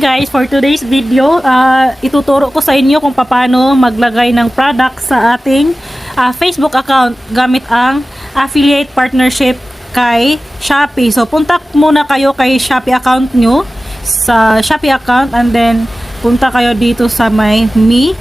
guys, for today's video, ah, ituturo ko sa inyo kung paano maglagay ng product sa ating ah, Facebook account gamit ang affiliate partnership kay Shopee. So, punta muna kayo kay Shopee account nyo sa Shopee account and then punta kayo dito sa may Me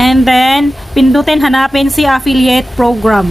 and then pindutin hanapin si affiliate program.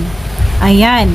Ayan.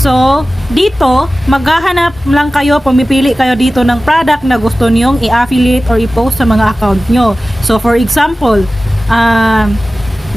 So, dito, maghahanap lang kayo, pumipili kayo dito ng product na gusto nyong i-affiliate or i-post sa mga account nyo. So, for example, ah,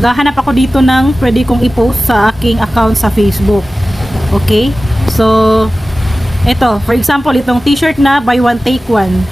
gahanap ako dito ng pwede kong i-post sa aking account sa Facebook. Okay? So, ito, for example, itong t-shirt na buy one take one.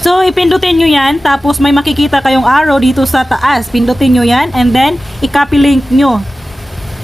So, ipindutin nyo yan, tapos may makikita kayong arrow dito sa taas. Pindutin nyo yan, and then, i-copy link nyo.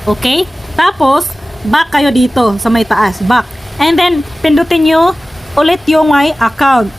Okay? Tapos, back kayo dito sa may taas. Back. And then, pindutin nyo ulit yung my account.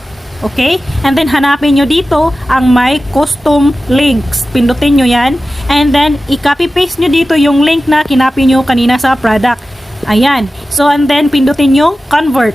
Okay? And then, hanapin nyo dito ang my custom links. Pindutin nyo yan. And then, i-copy paste nyo dito yung link na kinapi nyo kanina sa product. Ayan. So, and then, pindutin yung convert.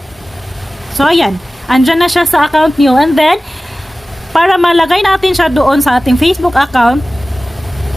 So, ayan. Andyan na siya sa account nyo. And then, para malagay natin siya doon sa ating Facebook account,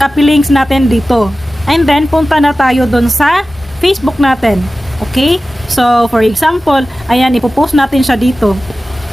copy links natin dito. And then, punta na tayo doon sa Facebook natin. Okay? So, for example, ayan, ipopost natin siya dito.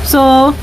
So,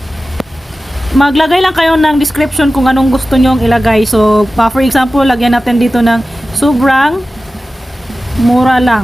maglagay lang kayo ng description kung anong gusto nyong ilagay. So, for example, lagyan natin dito ng sobrang mura lang.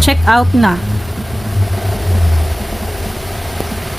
Check out na.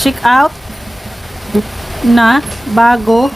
Check out na bago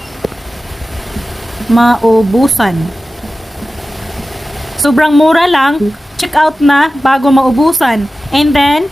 maubusan. Sobrang mura lang, check out na bago maubusan. And then,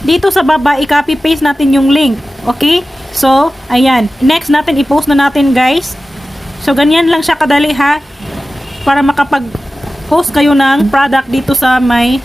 dito sa baba, i-copy paste natin yung link. Okay? So, ayan. Next natin, i-post na natin guys. So, ganyan lang siya kadali ha. Para makapag-post kayo ng product dito sa may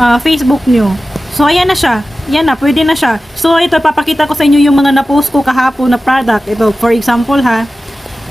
ah, Facebook nyo. So, ayan na siya. Yan na, pwede na siya. So, ito, papakita ko sa inyo yung mga na-post ko kahapon na product. Ito, for example ha.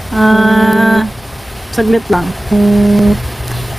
Ah, saglit lang.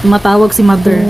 Matawag si mother.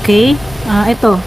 Okay. Ah, ito.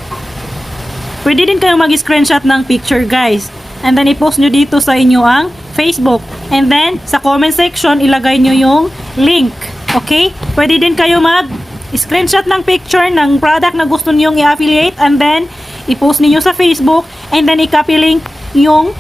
Pwede din kayong mag-screenshot ng picture, guys. And then, i-post nyo dito sa inyo ang Facebook. And then, sa comment section, ilagay nyo yung link. Okay? Pwede din kayo mag-screenshot ng picture ng product na gusto nyong i-affiliate. And then, i-post niyo sa Facebook. And then, i-copy link yung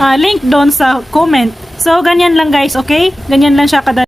ah, link doon sa comment. So, ganyan lang guys, okay? Ganyan lang siya kadali.